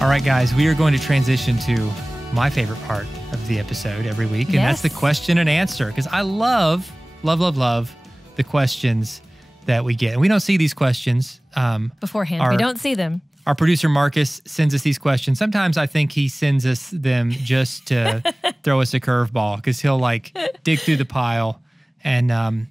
All right, guys, we are going to transition to my favorite part of the episode every week, and that's the question and answer. Because I love, love, love, love the questions that we get. And we don't see these questions. Um, Beforehand, Our- we don't see them. our producer Marcus sends us these questions. Sometimes I think he sends us them just to throw us a curveball because he'll like dig through the pile and um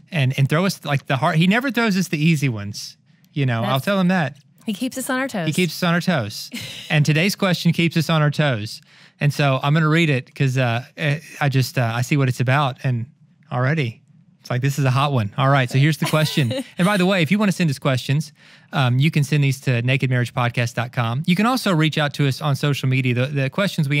and and throw us like the hard. He never throws us the easy ones. You know, I'll tell him that. He keeps us on our toes. He keeps us on our toes. and today's question keeps us on our toes. And so I'm going to read it because uh, eh, I just uh, I see what it's about, and already it's like this is a hot one. All right, so here's the question. and by the way, if you want to send us questions, um, you can send these to nakedmarriagepodcast.com. You can also reach out to us on social media. The, the questions we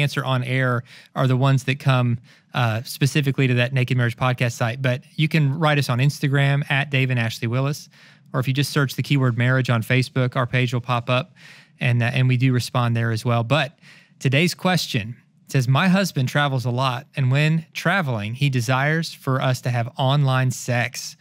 answer on air are the ones that come uh, specifically to that Naked Marriage Podcast site. But you can write us on Instagram at Dave and Ashley Willis, or if you just search the keyword marriage on Facebook, our page will pop up, and uh, and we do respond there as well. But today's question says, "My husband travels a lot, and when traveling, he desires for us to have online sex.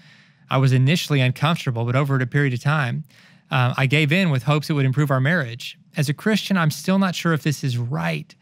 I was initially uncomfortable, but over a period of time, uh, I gave in with hopes it would improve our marriage. As a Christian, I'm still not sure if this is right.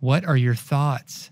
What are your thoughts?"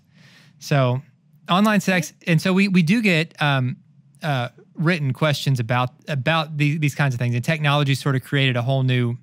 So, online sex, and so we we do get um, uh, written questions about about the, these kinds of things, and technology sort of created a whole new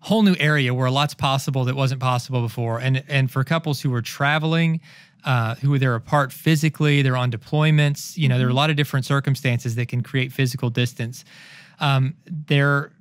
whole new area where a lot's possible that wasn't possible before. And and for couples who were traveling, uh, who they're apart physically, they're on deployments. You know, there are a lot of different circumstances that can create physical distance. Um, there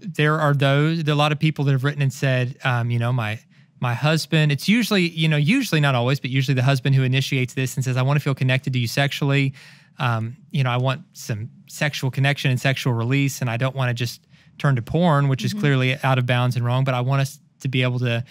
there are those a lot of people that have written and said, um, you know, my my husband. It's usually you know usually not always, but usually the husband who initiates this and says, I want to feel connected to you sexually. Um, you know, I want some sexual connection and sexual release, and I don't want to just turn to porn, which is clearly out of bounds and wrong. But I want us to be able to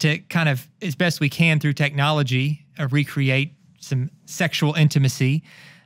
to kind of as best we can through technology uh, recreate some sexual intimacy,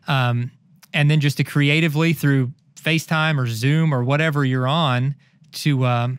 um, and then just to creatively through FaceTime or Zoom or whatever you're on to um,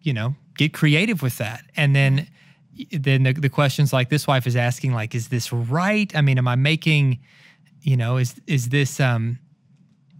you know get creative with that, and then then the, the questions like this wife is asking like is this right? I mean, am I making you know is is this um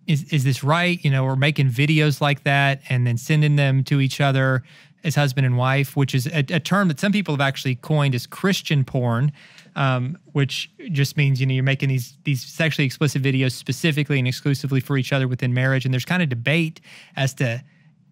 is is this right? You know, we're making videos like that and then sending them to each other as husband and wife, which is a, a term that some people have actually coined as Christian porn, um, which just means you know you're making these these sexually explicit videos specifically and exclusively for each other within marriage. And there's kind of debate as to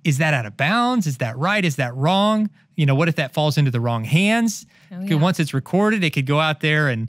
is that out of bounds? Is that right? Is that wrong? You know, what if that falls into the wrong hands? Oh, yeah. Once it's recorded, it could go out there and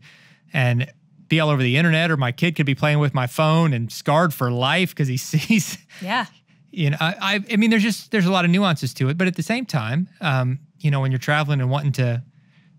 and be all over the internet, or my kid could be playing with my phone and scarred for life because he sees. yeah. You know, I, I I mean, there's just there's a lot of nuances to it, but at the same time, um, you know, when you're traveling and wanting to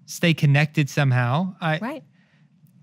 stay connected somehow, I Right.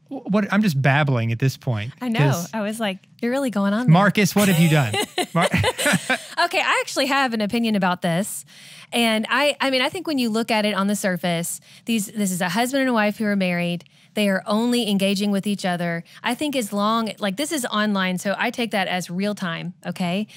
what I'm just babbling at this point. I know. I was like, you're really going on. there. Marcus, what have you done? Okay, I actually have an opinion about this. And I I mean, I think when you look at it on the surface, these this is a husband and a wife who are married. They are only engaging with each other. I think as long like this is online, so I take that as real time, okay?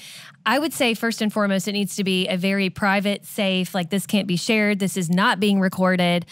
I would say first and foremost it needs to be a very private, safe, like this can't be shared, this is not being recorded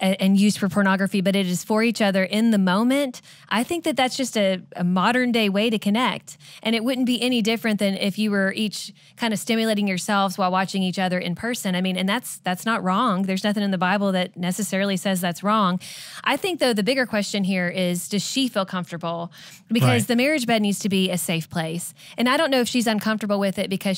a- and used for pornography, but it is for each other in the moment. I think that that's just a, a modern day way to connect. And it wouldn't be any different than if you were each kind of stimulating yourselves while watching each other in person. I mean, and that's that's not wrong. There's nothing in the Bible that necessarily says that's wrong. I think though the bigger question here is does she feel comfortable? Because Right. the marriage bed needs to be a safe place. And I don't know if she's uncomfortable with it because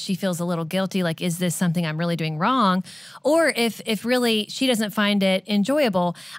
she feels a little guilty like is this something I'm really doing wrong or if if really she doesn't find it enjoyable.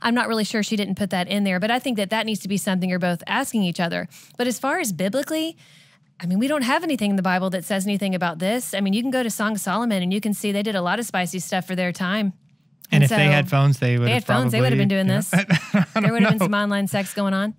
I'm not really sure she didn't put that in there, but I think that that needs to be something you're both asking each other. But as far as biblically, I mean, we don't have anything in the Bible that says anything about this. I mean, you can go to Song of Solomon and you can see they did a lot of spicy stuff for their time. and if so- they had phones, they would They have had phones. They would have been doing probably- this. there would have been some online sex going on.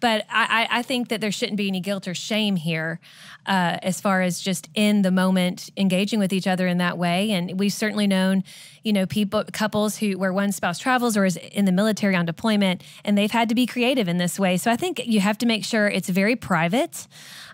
But I, I, think that there shouldn't be any guilt or shame here uh, as far as just in the moment engaging with each other in that way. And we've certainly known, you know, people, couples who where one spouse travels or is in the military on deployment, and they've had to be creative in this way. So I think you have to make sure it's very private.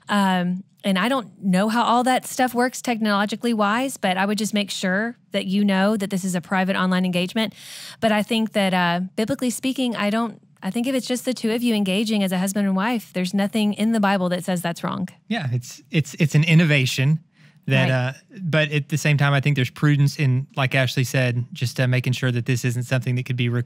Um, and I don't know how all that stuff works technologically wise, but I would just make sure that you know that this is a private online engagement. But I think that uh, biblically speaking, I don't. I think if it's just the two of you engaging as a husband and wife, there's nothing in the Bible that says that's wrong. Yeah, it's it's it's an innovation that Right. uh but at the same time i think there's prudence in like ashley said just uh, making sure that this isn't something that could be re-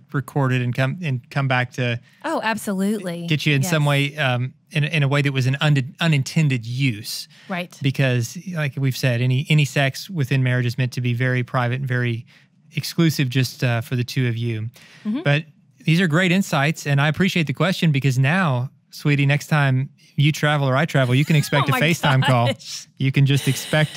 recorded and come and come back to Oh, absolutely. get you in Yes. some way um in, in a way that was an un- unintended use Right. because like we've said any any sex within marriage is meant to be very private and very exclusive just uh, for the two of you Mm-hmm. but these are great insights and i appreciate the question because now sweetie next time you travel or i travel you can expect Oh a facetime call you can just expect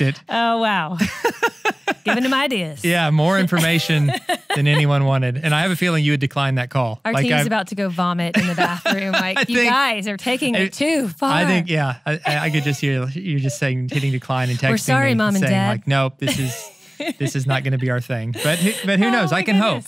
it Oh, wow. Giving him ideas. yeah more information than anyone wanted and i have a feeling you would decline that call Our Like, team's I've- about to go vomit in the bathroom. Like, you think- guys are taking it too far. I think yeah, I, I could just hear you're just saying hitting decline and texting We're sorry, me Mom and saying Dad. like, nope, this is this is not going to be our thing. But who, but who Oh, knows? I can hope.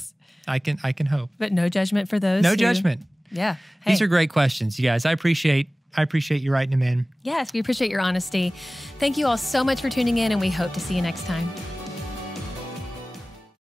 I can I can hope. But no judgment for those. No who- judgment. Yeah. These are great questions, you guys. I appreciate I appreciate you writing them in. Yes, we appreciate your honesty. Thank you all so much for tuning in, and we hope to see you next time.